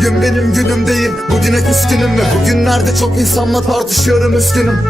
Bugün benim günüm değil Bugüne küskünüm ve bugünlerde çok insanla tartışıyorum üstünüm.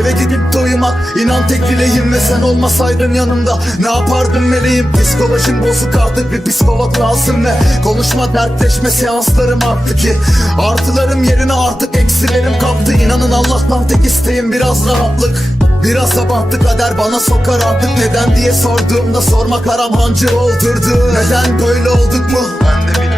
Eve gidip de uyumak inan tek dileğim Ve sen olmasaydın yanımda ne yapardım meleğim? Psikolojim bozuk artık bir psikolog lazım Ve konuşma dertleşme seanslarım arttı ki Artılarım yerine artık eksilerim kaptı. İnanın Allah'tan tek isteğim biraz rahatlık Biraz abarttı kader bana sokar artık. Neden diye sorduğumda sormak haram hancı oldurdu. Neden böyle olduk mu? Ben de bilmiyorum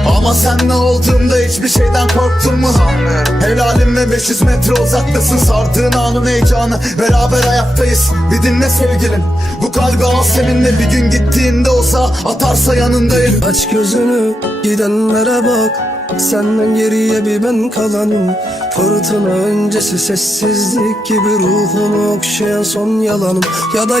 Ama sen ne olduğumda hiçbir şeyden korktun mu? Sanmıyorum. Helalim ve 500 metre uzaktasın. Sardığın anın heyecanı. Beraber ayaktayız Bir dinle sevgilim. Bu kalbi al seninle. Bir gün gittiğinde olsa Atarsa yanındayım. Aç gözünü gidenlere bak. Senden geriye bir ben kalanım. Fırtına öncesi sessizlik gibi Ruhunu okşayan son yalanım. Ya da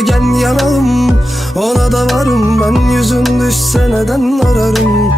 gel yanalım Ona da varım. Ben yüzün düşse neden ararım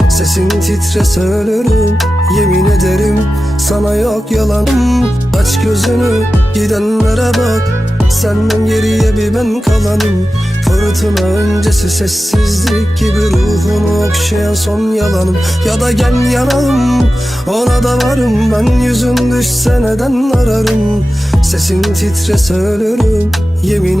Sesin titrese ölürüm Yemin ederim. Sana yok yalanım Aç gözünü gidenlere bak. Senden geriye bir ben kalanım. Fırtına öncesi sessizlik gibi Ruhunu okşayan son yalanım. Ya da gel yanalım Ona da varım. Ben yüzün düşse neden ararım? Sesin titrese ölürüm Yemin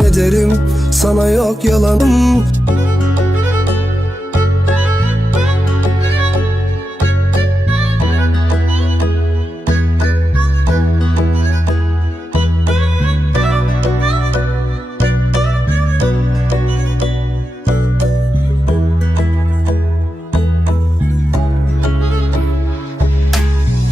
ederim. Sana yok yalanım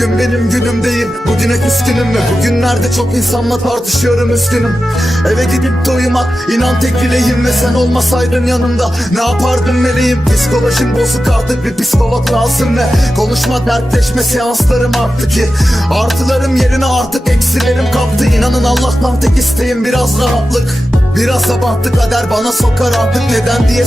Bugün benim günüm değil Bugüne küskünüm ve bugünlerde çok insanla tartışıyorum üstünüm Eve gidip de uyumak inan tek dileğim Ve sen olmasaydın yanımda ne yapardım meleğim? Psikolojim bozuk artık bir psikolog lazım Ve konuşma dertleşme seanslarım arttı ki Artılarım yerine artık eksilerim kaptı İnanın Allah'tan tek isteğim biraz rahatlık. Biraz abarttı kader bana sokar artık. Neden diye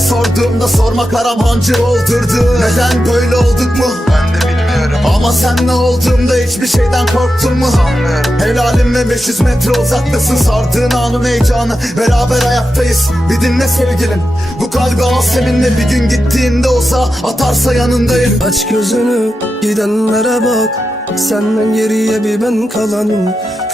sorduğumda sormak haram hancı oldurdu. Neden böyle olduk mu? Ben de bilmiyorum. Ama sen ne olduğumda hiçbir şeyden korktun mu? Sanmıyorum. Helalim ve 500 metre uzaktasın. Sardığın anın heyecanı. Beraber ayaktayız Bir dinle sevgilim. Bu kalbi al seninle. Bir gün gittiğinde olsa Atarsa yanındayım. Aç gözünü gidenlere bak. Senden geriye bir ben kalanım.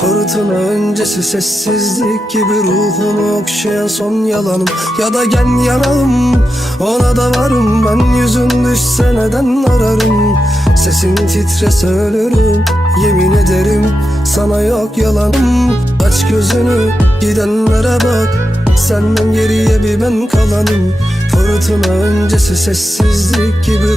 Fırtına öncesi sessizlik gibi Ruhunu okşayan son yalanım. Ya da gel yanalım Ona da varım. Ben yüzün düşse neden ararım? Sesin titrese ölürüm Yemin ederim. Sana yok yalanım. Aç gözünü gidenlere bak. Senden geriye bir ben kalanım Fırtına öncesi sessizlik gibi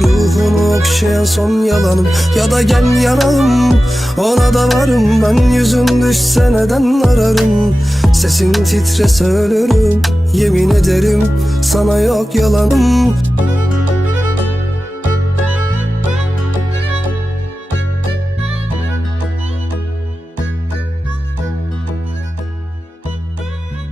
Ruhunu okşayan son yalanım. Ya da gel yanalım Ona da varım. Ben yüzün düşse neden ararım? Sesin titrese ölürüm Yemin ederim. Sana yok yalanım